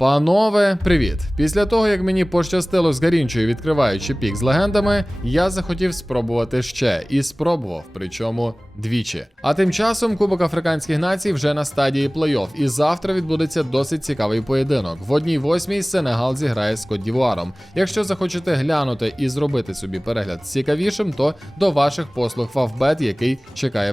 Панове, привіт! Після того, як мені пощастило з Гарінчою відкриваючи пік з легендами, я захотів спробувати ще і спробував, причому двічі. А тим часом Кубок Африканських націй вже на стадії плей-офф, і завтра відбудеться досить цікавий поєдинок. В одній восьмій Сенегал зіграє з Кот-Дівуаром. Якщо захочете глянути і зробити собі перегляд цікавішим, то до ваших послуг Фавбет, який чекає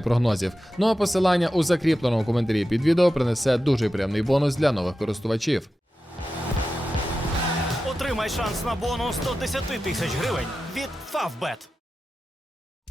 прогнозів. Ну а посилання у закріпленому коментарі під відео принесе дуже приємний бонус для нових користувачів. Отримай шанс на бонус 110 тисяч гривень від Favbet.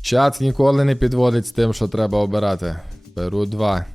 Чат ніколи не підводить з тим, що треба обирати. Беру два.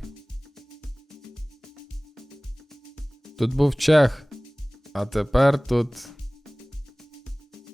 Тут був чех. А тепер тут.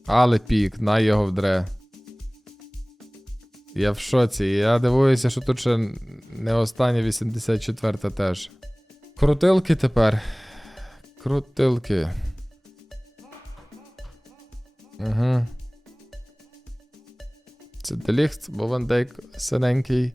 Але пік, на його вдре. Я в шоці. Я дивуюся, що тут ще не остання 84 теж. Крутилки тепер. Крутилки. Угу. Це Деліхт, бо Ван Дейк синенький.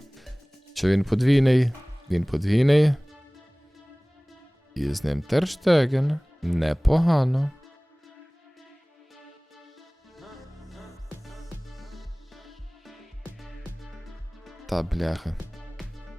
Чи він подвійний? Він подвійний. І з ним Терштеген. Непогано. Та бляха.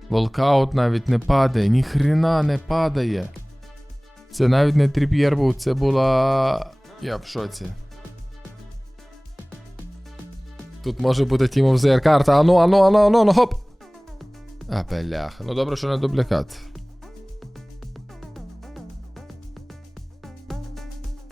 Волкаут навіть не падає, ніхрена не падає. Це навіть не тріп'єр був, це була. Я в шоці. Тут може бути Team of the Year карта. Ану, ану, ану, ану, ану, хоп! А, бляха. Ну добре, що не дублікат.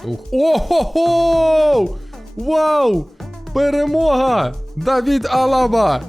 Ух. Ого! Вау! Перемога! Давід Алаба!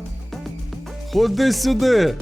Ходи сюди!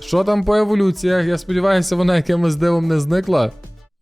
Що там по еволюціях? Я сподіваюся, вона якимось дивом не зникла.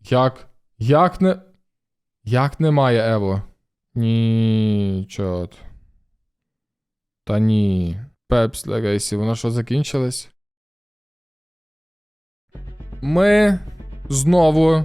Як? Як не. Як немає Ево? Ні, чот. Та ні. Пепс Легейсі, вона що закінчилась? Ми знову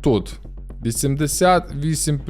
тут. 88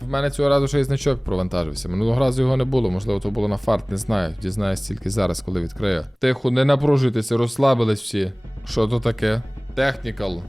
В мене цього разу ще й значок провантажився. Минулого разу його не було, можливо, то було на фарт, не знаю. Дізнаюсь тільки зараз, коли відкрию. Тихо, не напружуйтеся, розслабились всі. Що то таке? Технікал.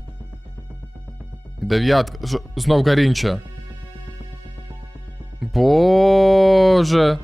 Дев'ятка. Знов Гарінча. Боже.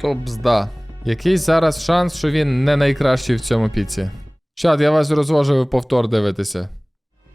То бзда. Який зараз шанс, що він не найкращий в цьому піці? Чат, я вас розвожу, повтор дивитеся.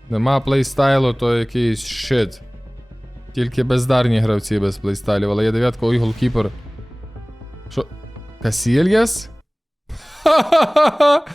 Нема плейстайлу, то якийсь шит. Тільки бездарні гравці без плейстайлів, але є дев'ятка, ой, голкіпер. Що? Касільяс? Ха-ха-ха!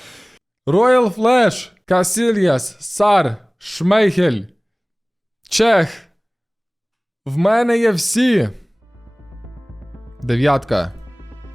Роял Флеш, Касільяс, Сар, Шмейхель, Чех. В мене є всі. Дев'ятка.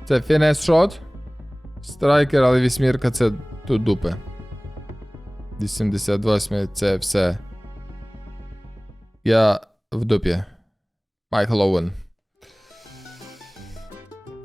Це фінес шот. Страйкер, але вісьмірка це тут дупи. 88 це все. Я в дупі. Майкл Оуен.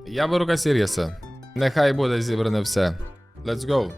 Я беру Касір'єса. Нехай буде зібране все. Let's go.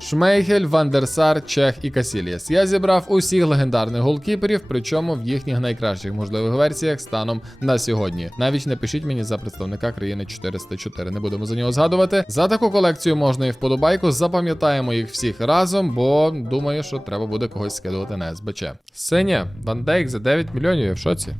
Шмейхель, Вандерсар, Чех і Касіліас. Я зібрав усіх легендарних голкіперів, причому в їхніх найкращих можливих версіях станом на сьогодні. Навіть не пишіть мені за представника країни 404. Не будемо за нього згадувати. За таку колекцію можна і вподобайку. Запам'ятаємо їх всіх разом, бо думаю, що треба буде когось скидувати на СБЧ. Синя, Ван Дейк за 9 мільйонів. В шоці.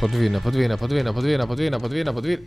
Подвійна, подвійна, подвійна, подвійна, подвійна, подвійна, подвійна.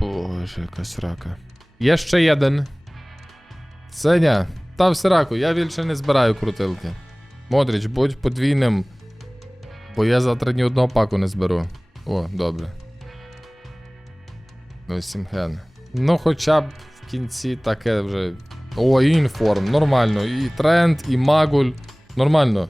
Боже, яка срака. Є ще один. Сеня, там сраку, я більше не збираю крутилки. Модріч, будь подвійним. Бо я завтра ні одного паку не зберу. О, добре. Ну, Сімхен. Ну, хоча б в кінці таке вже. О, і інформ, нормально. І тренд, і магуль. Нормально.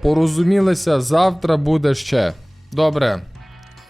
Порозумілися, завтра буде ще. Добре.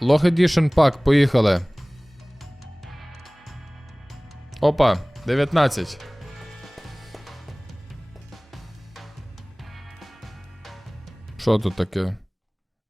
Log Edition пак, поїхали. Опа, 19. Що тут таке?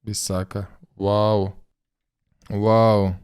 Бісака. Вау. Вау.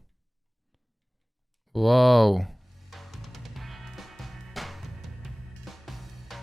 Вау.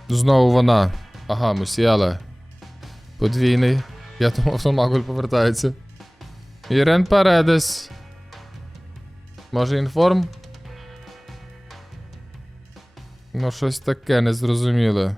Знову вона. Ага, Мусіала. Подвійний. Я думав, що Магуль повертається. Ірен Паредес. Може інформ? Ну, щось таке незрозуміле.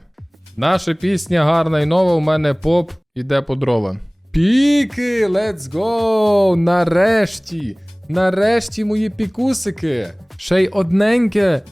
Наша пісня гарна і нова, у мене поп іде по дрова. Піки, let's go! Нарешті! Нарешті мої пікусики! Ще й одненьке.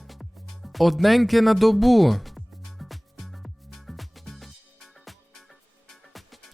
Одненьке на добу.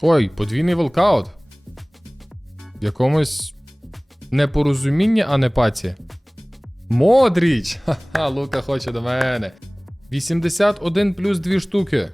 Ой, подвійний волкаут. Якомусь непорозумінні, а не паці. Модріч! Ха-ха, Лука хоче до мене. 81 плюс 2 штуки.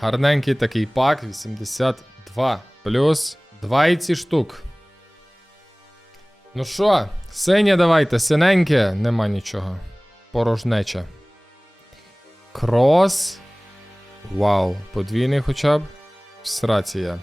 Гарненький такий пак. 82 плюс 20 штук. Ну що, синє давайте, синеньке, нема нічого. Порожнеча. Крос. Вау, подвійний хоча б. Срація.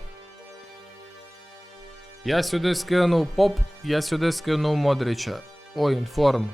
Я сюди скинув поп, я сюди скинув Модрича. Ой, інформ.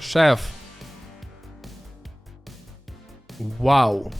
Шеф. Вау!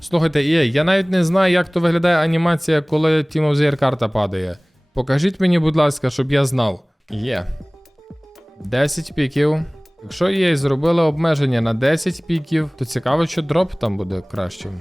Слухайте, є, я навіть не знаю, як то виглядає анімація, коли Team карта падає. Покажіть мені, будь ласка, щоб я знав. Є. 10 піків. Якщо є зробили обмеження на 10 піків, то цікаво, що дроп там буде кращим.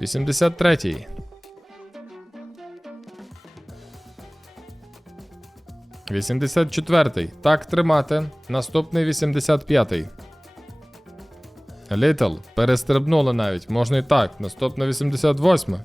83. 84-й. Так тримати. Наступний 85-й. Літл. Перестрибнули навіть. Можна і так. Наступна 88.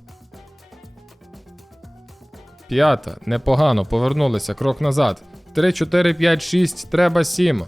П'ята. Непогано. Повернулися. Крок назад. 3, 4, 5, 6. Треба 7.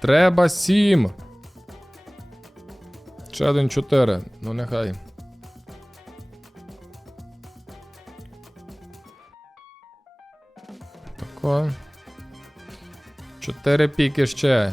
Треба 7. Ще один 4. Ну, нехай. Тако. 4 піки ще.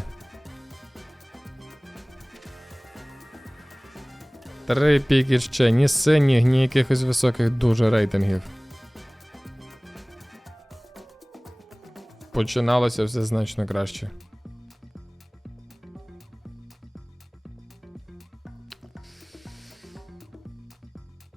Три піки ще, ні синіх, ні якихось високих дуже рейтингів. Починалося все значно краще.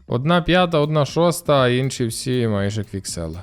Одна п'ята, одна шоста, а інші всі майже квіксел.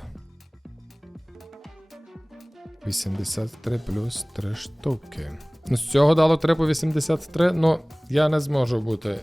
83 плюс 3 штуки. Ну, з цього дало 3 по 83, ну я не зможу бути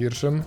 гіршим.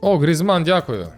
О, Грізман, дякую.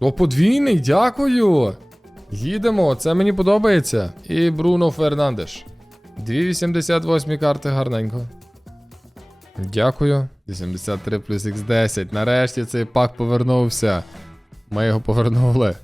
О, подвійний, дякую. Їдемо, це мені подобається. І Бруно Фернандеш. 288 карти гарненько. Дякую. 83 плюс X10. Нарешті цей пак повернувся. Ми його повернули.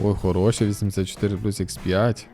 Ой, хороші, 84 плюс X5.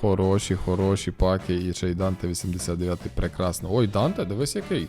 Хороші, хороші паки. І ще й Данте 89 прекрасно. Ой, Данте, дивись який.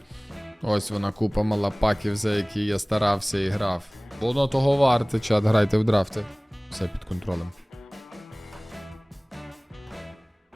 Ось вона купа мала паків, за які я старався і грав. Воно того варте, чат, грайте в драфти. Все під контролем.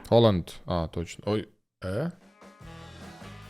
Холланд. А, точно. Ой. Е?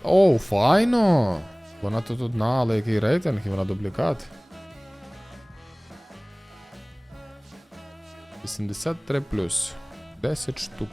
О, файно! Вона тут одна, але який рейтинг, і вона дублікат. 83 плюс. 10 штук.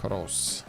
Крос.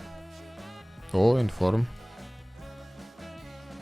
О, інформ.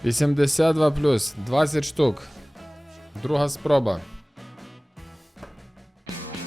82 плюс. 20 штук. Друга спроба.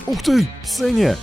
Ух ти! Синє!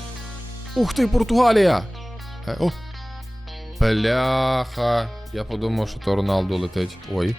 Ух ти, Португалія! Е, о. Бляха. Я подумав, що то Роналду летить. Ой.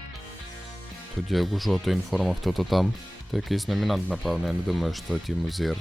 Тоді як у жовту інформа, хто то там. То якийсь номінант, напевно, я не думаю, що Тіму Зір.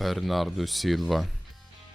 Бернарду Сілва.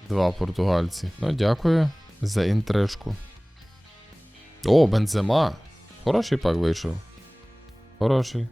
Два португальці. Ну, дякую за інтрижку. О, Бензема. Хороший пак вийшов. Хороший.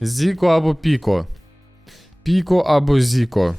Зіко або Піко. Піко або Зіко.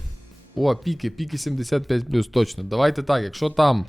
О, піки, піки 75 точно. Давайте так, якщо там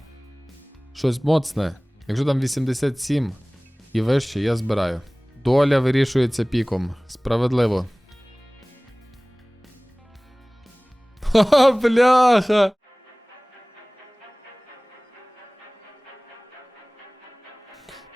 щось моцне, якщо там 87 і вище, я збираю. Доля вирішується піком. Справедливо. Ха-ха, бляха!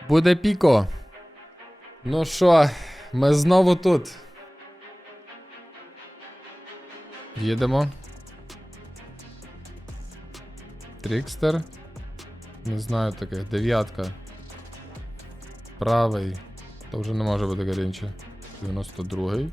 Буде піко. Ну що, ми знову тут. Їдемо. Трікстер. Не знаю таких. Дев'ятка. Правий. То вже не може бути Гарінчі. 92-й.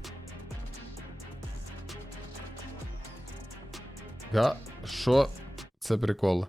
Га. Що? Це прикол.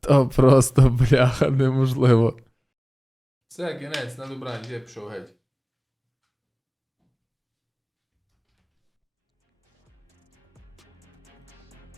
То просто бляха неможливо. Все, кінець, на добраніч, я пішов геть.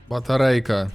Батарейка.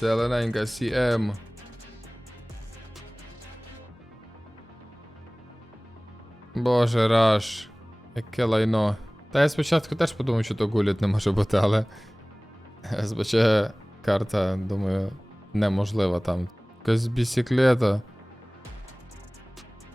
Зелененька CM. Боже, раш. Яке лайно. Та я спочатку теж подумав, що то гуліт не може бути, але. СБЧ карта, думаю, неможлива там. Якась бісіклета.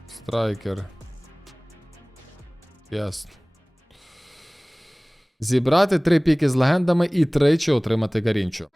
Страйкер. Ясно. Зібрати три піки з легендами і тричі отримати Гарінчу.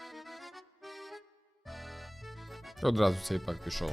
Одразу цей пак пішов.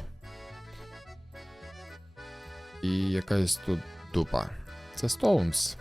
І якась тут дупа. Це Стоунс.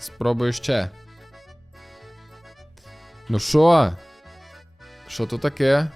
Спробую ще. Ну що? Що то таке?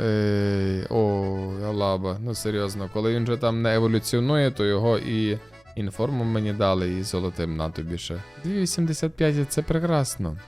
Ей, о, ялаба. Ну серйозно, коли він же там не еволюціонує, то його і інформу мені дали, і золотим на тобі ще. 2,85 це прекрасно.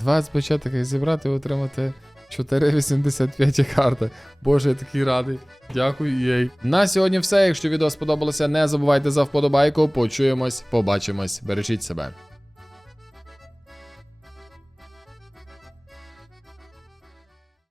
20 початок зібрати і отримати 4,85 карта. Боже, я такий радий. Дякую, їй. На сьогодні все. Якщо відео сподобалося, не забувайте за вподобайку. Почуємось, побачимось. Бережіть себе.